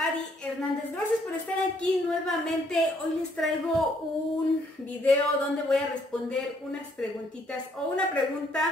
Mari Hernández, gracias por estar aquí nuevamente. Hoy les traigo un video donde voy a responder unas preguntitas o una pregunta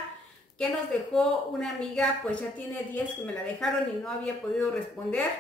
que nos dejó una amiga, pues ya tiene días que me la dejaron y no había podido responder.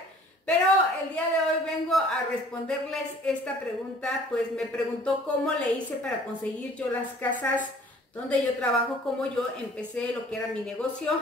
Pero el día de hoy vengo a responderles esta pregunta, pues me preguntó cómo le hice para conseguir yo las casas donde yo trabajo, cómo yo empecé lo que era mi negocio.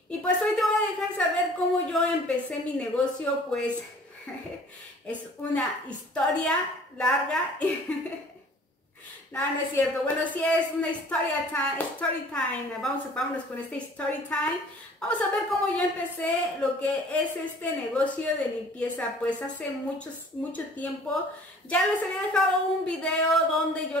Y pues hoy te voy a dejar saber cómo yo empecé mi negocio, pues es una historia larga. no, no es cierto. Bueno, sí es una historia time, story time. Vamos, vámonos con este story time. Vamos a ver cómo yo empecé lo que es este negocio de limpieza. Pues hace muchos, mucho tiempo. Ya les había dejado un video donde yo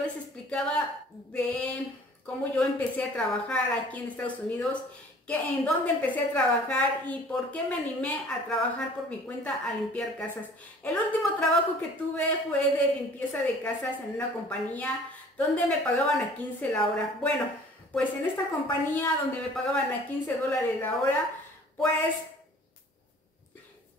les explicaba de cómo yo empecé a trabajar aquí en Estados Unidos que en dónde empecé a trabajar y por qué me animé a trabajar por mi cuenta a limpiar casas. El último trabajo que tuve fue de limpieza de casas en una compañía donde me pagaban a 15 la hora. Bueno, pues en esta compañía donde me pagaban a 15 dólares la hora, pues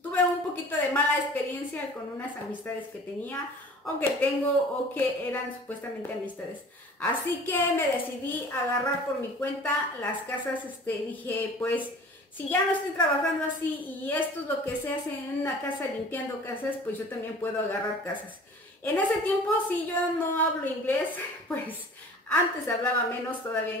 tuve un poquito de mala experiencia con unas amistades que tenía o que tengo o que eran supuestamente amistades. Así que me decidí agarrar por mi cuenta las casas, este, dije, pues si ya no estoy trabajando así y esto es lo que se hace en una casa limpiando casas, pues yo también puedo agarrar casas. En ese tiempo, si yo no hablo inglés, pues antes hablaba menos todavía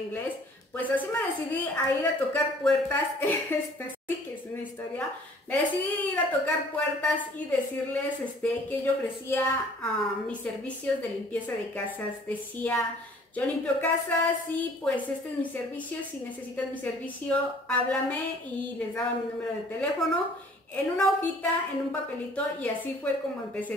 inglés, pues así me decidí a ir a tocar puertas, este sí que es una historia, me decidí ir a tocar puertas y decirles este, que yo ofrecía uh, mis servicios de limpieza de casas, decía yo limpio casas y pues este es mi servicio, si necesitas mi servicio háblame y les daba mi número de teléfono en una hojita, en un papelito y así fue como empecé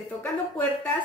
tocando puertas,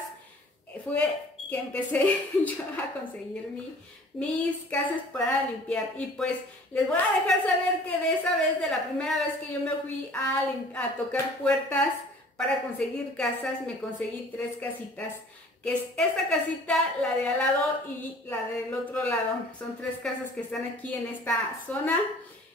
fue que empecé yo a conseguir mi, mis casas para limpiar. Y pues les voy a dejar saber que de esa vez, de la primera vez que yo me fui a, tocar puertas para conseguir casas, me conseguí tres casitas. Que es esta casita, la de al lado y la del otro lado. Son tres casas que están aquí en esta zona.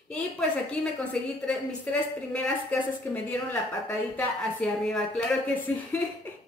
Y pues aquí me conseguí mis tres primeras casas que me dieron la patadita hacia arriba. Claro que sí.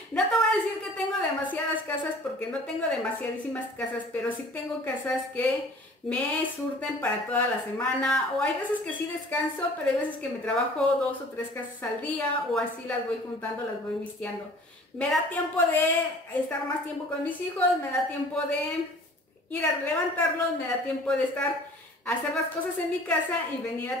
No te voy a decir que tengo demasiadas casas porque no tengo demasiadísimas casas, pero sí tengo casas que me surten para toda la semana o hay veces que sí descanso, pero hay veces que me trabajo dos o tres casas al día o así las voy juntando, las voy vistiendo. Me da tiempo de estar más tiempo con mis hijos, me da tiempo de ir a levantarlos, me da tiempo de estar, hacer las cosas en mi casa y venir a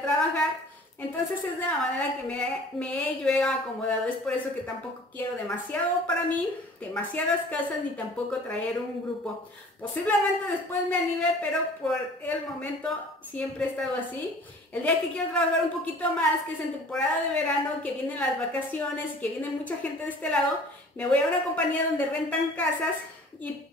trabajar entonces es de la manera que me, me yo acomodado. Es por eso que tampoco quiero demasiado para mí, demasiadas casas, ni tampoco traer un grupo. Posiblemente después me anime, pero por el momento siempre he estado así. El día que quiero trabajar un poquito más, que es en temporada de verano, que vienen las vacaciones y que viene mucha gente de este lado, me voy a una compañía donde rentan casas y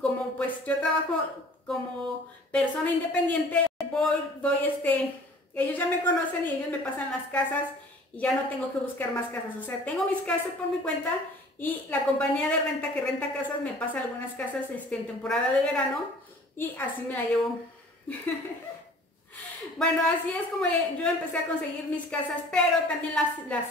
como pues yo trabajo como persona independiente, voy, doy este ellos ya me conocen y ellos me pasan las casas y ya no tengo que buscar más casas. O sea, tengo mis casas por mi cuenta y la compañía de renta que renta casas me pasa algunas casas este, en temporada de verano y así me la llevo. bueno, así es como yo empecé a conseguir mis casas, pero también la,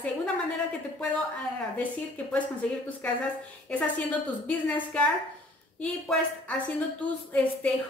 segunda manera que te puedo ah, decir que puedes conseguir tus casas es haciendo tus business card y pues haciendo tus este,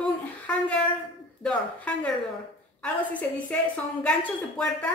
hanger door, hanger door algo así se dice, son ganchos de puerta,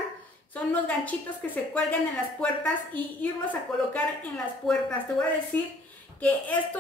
son unos ganchitos que se cuelgan en las puertas y irlos a colocar en las puertas. Te voy a decir que esto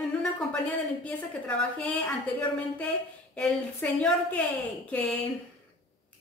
en una compañía de limpieza que trabajé anteriormente, el señor que, que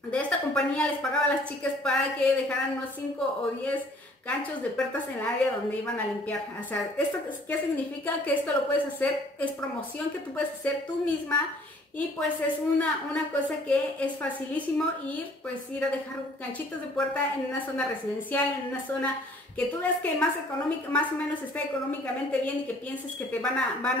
de esta compañía les pagaba a las chicas para que dejaran unos 5 o 10 ganchos de puertas en el área donde iban a limpiar. O sea, ¿esto qué significa? Que esto lo puedes hacer, es promoción que tú puedes hacer tú misma y pues es una, una cosa que es facilísimo ir, pues ir a dejar ganchitos de puerta en una zona residencial, en una zona que tú ves que más económica, más o menos está económicamente bien y que pienses que te van a, van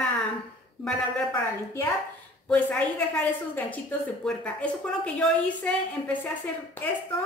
a, van a hablar para limpiar, pues ahí dejar esos ganchitos de puerta. Eso fue lo que yo hice, empecé a hacer esto.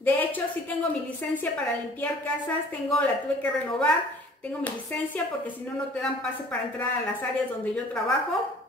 De hecho, sí tengo mi licencia para limpiar casas, tengo, la tuve que renovar, tengo mi licencia porque si no, no te dan pase para entrar a las áreas donde yo trabajo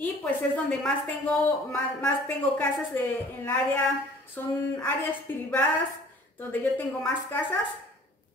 y pues es donde más tengo, más, tengo casas de, en el área, son áreas privadas donde yo tengo más casas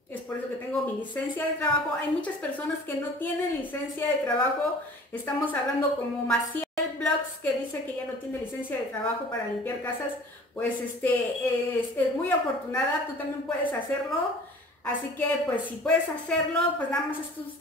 es por eso que tengo mi licencia de trabajo. Hay muchas personas que no tienen licencia de trabajo. Estamos hablando como Maciel Blogs que dice que ya no tiene licencia de trabajo para limpiar casas. Pues este es, muy afortunada. Tú también puedes hacerlo. Así que pues si puedes hacerlo, pues nada más haz tus,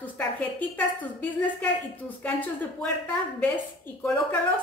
tus tarjetitas, tus business card y tus ganchos de puerta, ves y colócalos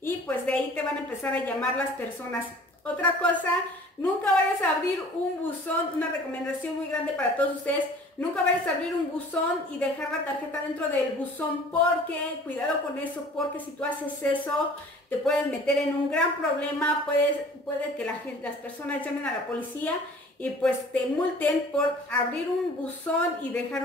y pues de ahí te van a empezar a llamar las personas. Otra cosa, nunca vayas a abrir un buzón, una recomendación muy grande para todos ustedes, nunca vayas a abrir un buzón y dejar la tarjeta dentro del buzón porque, cuidado con eso, porque si tú haces eso, te puedes meter en un gran problema, puedes, puede que la, las personas llamen a la policía y pues te multen por abrir un buzón y dejar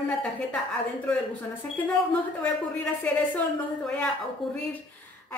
una tarjeta adentro del buzón. O sea que no, no se te vaya a ocurrir hacer eso, no se te vaya a ocurrir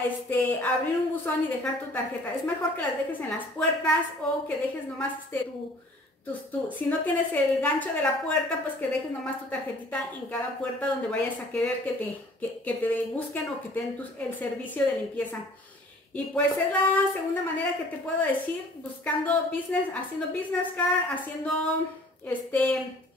este, abrir un buzón y dejar tu tarjeta. Es mejor que las dejes en las puertas o que dejes nomás este, tu, tu, si no tienes el gancho de la puerta, pues que dejes nomás tu tarjetita en cada puerta donde vayas a querer que te, que, te busquen o que te den el servicio de limpieza. Y pues es la segunda manera que te puedo decir, buscando business, haciendo business card, haciendo este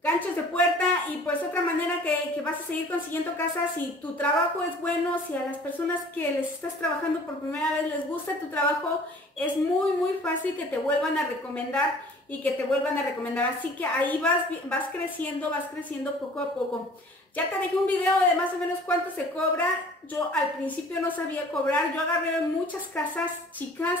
ganchos de puerta y pues otra manera que, vas a seguir consiguiendo casas si tu trabajo es bueno, si a las personas que les estás trabajando por primera vez les gusta tu trabajo, es muy muy fácil que te vuelvan a recomendar y que te vuelvan a recomendar. Así que ahí vas, vas creciendo, vas creciendo poco a poco. Ya te dejé un video de más o menos cuánto se cobra. Yo al principio no sabía cobrar. Yo agarré muchas casas chicas,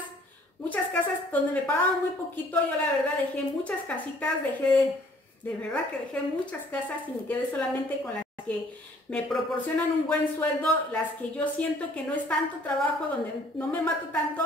muchas casas donde me pagaban muy poquito. Yo la verdad dejé muchas casitas, dejé de verdad que dejé muchas casas y me quedé solamente con las que me proporcionan un buen sueldo, las que yo siento que no es tanto trabajo, donde no me mato tanto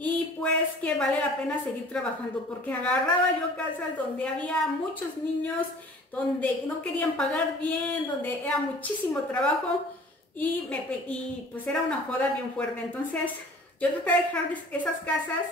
y pues que vale la pena seguir trabajando porque agarraba yo casas donde había muchos niños, donde no querían pagar bien, donde era muchísimo trabajo y, me, y pues era una joda bien fuerte. Entonces yo traté de dejar esas casas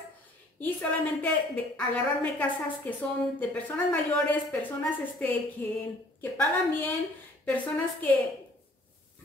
y solamente de agarrarme casas que son de personas mayores, personas este, que, que pagan bien, personas que,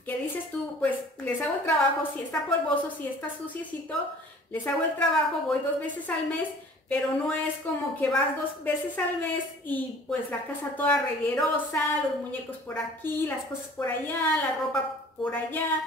que dices tú, pues les hago el trabajo, si está polvoso, si está suciecito, les hago el trabajo, voy dos veces al mes, pero no es como que vas dos veces al mes y pues la casa toda reguerosa, los muñecos por aquí, las cosas por allá, la ropa por allá,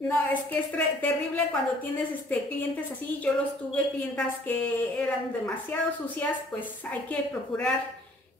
no, es que es terrible cuando tienes este, clientes así. Yo los tuve clientas que eran demasiado sucias, pues hay que procurar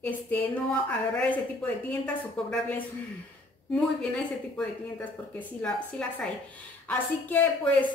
este, no agarrar ese tipo de clientas o cobrarles muy bien a ese tipo de clientas porque sí, sí las hay. Así que pues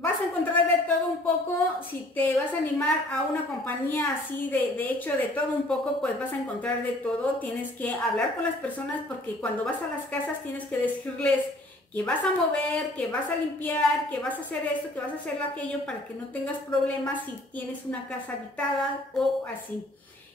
vas a encontrar de todo un poco, si te vas a animar a una compañía así, de, de, hecho de todo un poco, pues vas a encontrar de todo. Tienes que hablar con las personas porque cuando vas a las casas tienes que decirles que vas a mover, que vas a limpiar, que vas a hacer esto, que vas a hacer aquello para que no tengas problemas si tienes una casa habitada o así.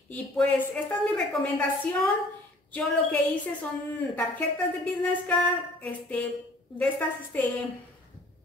Y pues esta es mi recomendación. Yo lo que hice son tarjetas de business card, este, de estas este,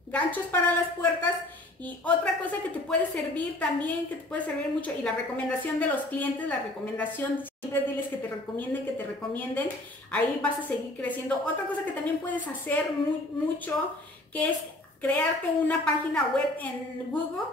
ganchos para las puertas y otra cosa que te puede servir también, que te puede servir mucho, y la recomendación de los clientes, la recomendación, siempre diles que te recomienden, que te recomienden, ahí vas a seguir creciendo. Otra cosa que también puedes hacer mucho, que es crearte una página web en Google,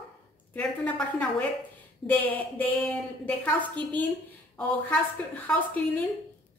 crearte una página web de, de, housekeeping o house, cleaning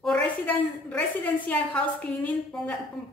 o residen, residencial house cleaning,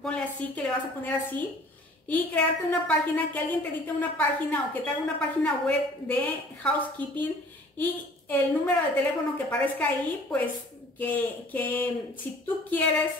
ponle así, que le vas a poner así, y crearte una página, que alguien te edite una página o que te haga una página web de housekeeping y el número de teléfono que aparezca ahí, pues que, que si tú quieres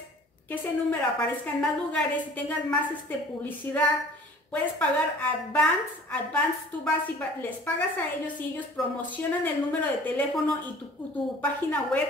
que ese número aparezca en más lugares y tengas más este, publicidad, puedes pagar advance, advance tú vas y les pagas a ellos y ellos promocionan el número de teléfono y tu, tu página web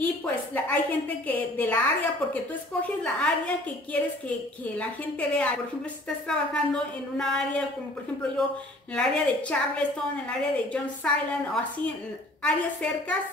y pues hay gente que de la área, porque tú escoges la área que quieres que, la gente vea. Por ejemplo, si estás trabajando en una área, como por ejemplo yo, en el área de Charleston, en el área de John Island o así, en áreas cercas,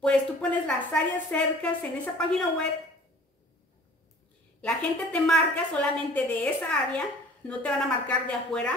pues tú pones las áreas cercas en esa página web. La gente te marca solamente de esa área, no te van a marcar de afuera.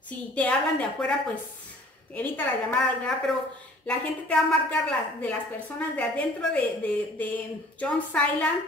Si te hablan de afuera, pues evita la llamada, ya, pero la gente te va a marcar de las personas de adentro de, de, John Island,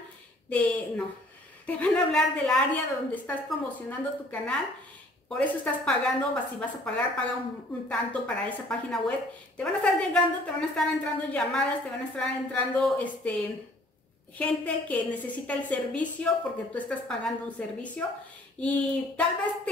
de, no, te van a hablar del área donde estás promocionando tu canal, por eso estás pagando, si vas a pagar, paga un, tanto para esa página web. Te van a estar llegando, te van a estar entrando llamadas, te van a estar entrando este, gente que necesita el servicio porque tú estás pagando un servicio y tal vez un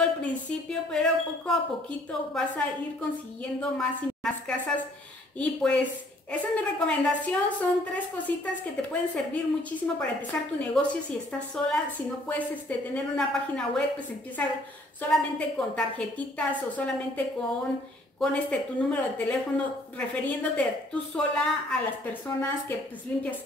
al principio, pero poco a poquito vas a ir consiguiendo más y más casas. Y pues esa es mi recomendación, son tres cositas que te pueden servir muchísimo para empezar tu negocio si estás sola, si no puedes este, tener una página web, pues empieza solamente con tarjetitas o solamente con, con este, tu número de teléfono, refiriéndote tú sola a las personas que pues, limpias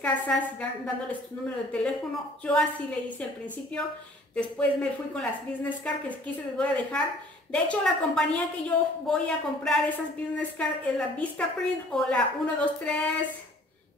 casas, dándoles tu número de teléfono. Yo así le hice al principio, después me fui con las business cards que aquí se les voy a dejar de hecho, la compañía que yo voy a comprar esas business cards es la Vista Print o la 123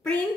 Print,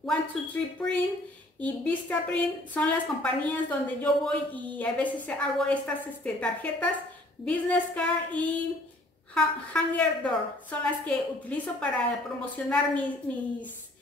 123 Print y Vista Print son las compañías donde yo voy y a veces hago estas este, tarjetas Business Card y Hanger Door. Son las que utilizo para promocionar mis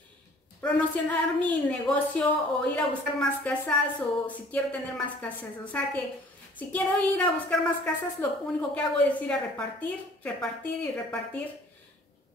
promocionar mi negocio o ir a buscar más casas o si quiero tener más casas. O sea que si quiero ir a buscar más casas, lo único que hago es ir a repartir, repartir y repartir.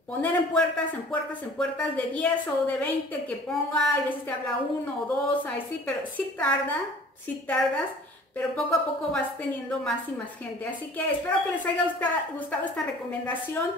Poner en puertas, en puertas, en puertas de 10 o de 20 que ponga, a veces te habla uno o dos, así, pero sí tarda, sí tardas, pero poco a poco vas teniendo más y más gente. Así que espero que les haya gustado esta recomendación.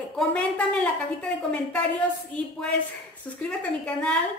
Eh, coméntame en la cajita de comentarios y pues suscríbete a mi canal.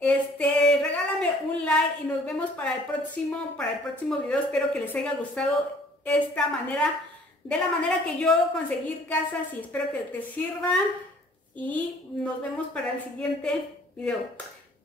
Este, regálame un like y nos vemos para el próximo, para el próximo video. Espero que les haya gustado esta manera, de la manera que yo conseguir casas y espero que te sirvan. Y nos vemos para el siguiente video.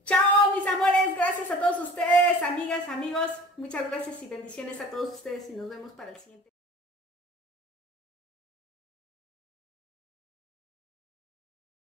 Chao, mis amores. Gracias a todos ustedes, amigas, amigos. Muchas gracias y bendiciones a todos ustedes y nos vemos para el siguiente.